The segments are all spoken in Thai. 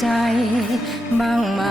ใจบ้างไหม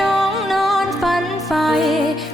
น้องนอนฝันไฟ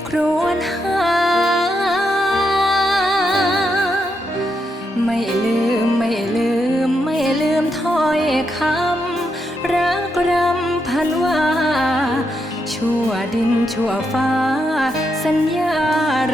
ครวญหา ไม่ลืมไม่ลืมไม่ลืมถ้อยคำรักรำพันว่าชั่วดินชั่วฟ้า สัญญา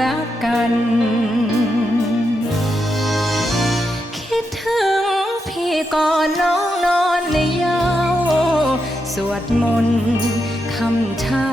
รักกัน สวดมนต์คำเช้า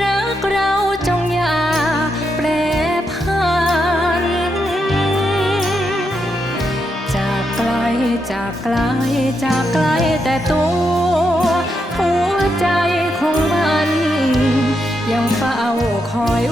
รักเราจงอย่าแปรผัน จากไกลจากไกลจากไกลแต่ตัวหัวใจของมัน ยังเฝ้าคอย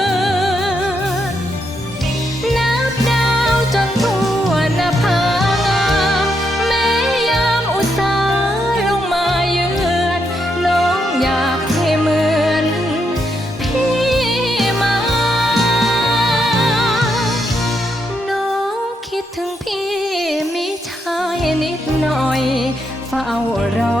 ฝ้ารอ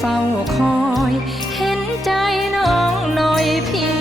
เฝ้าคอย เห็นใจน้องหน่อยพี่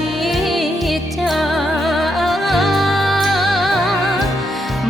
จ้า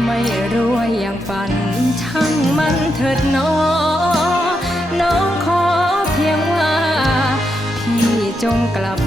ไม่รวยอย่างฝันช่างมันเถิดน้อน้องขอเพียงว่า พี่จงกลับ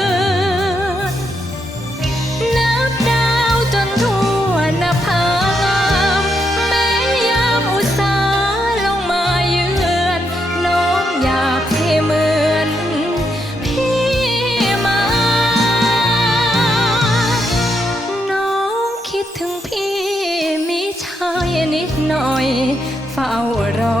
ฝ้ารอ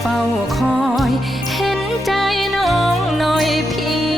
เฝ้าคอย เห็นใจน้องหน่อยพี่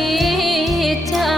จ้า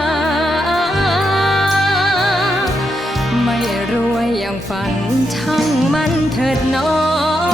ไม่รวยอย่างฝันช่างมันเถิดน้อง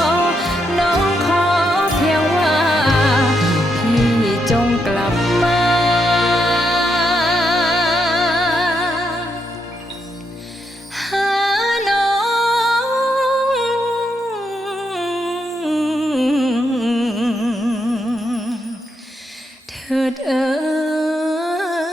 ถิดเอ่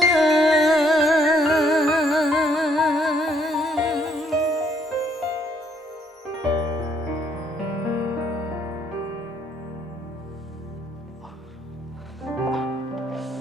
ย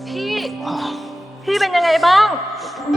พี่ พี่เป็นยังไงบ้าง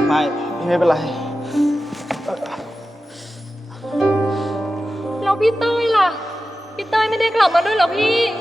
ไม่ ไม่เป็นไร แล้วพี่เต้ยล่ะ พี่เต้ยไม่ได้กลับมาด้วยเหรอพี่พี่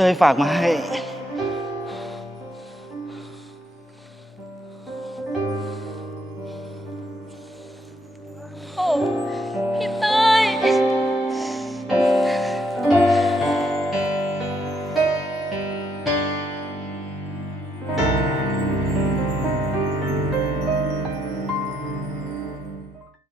เตยฝากมาให้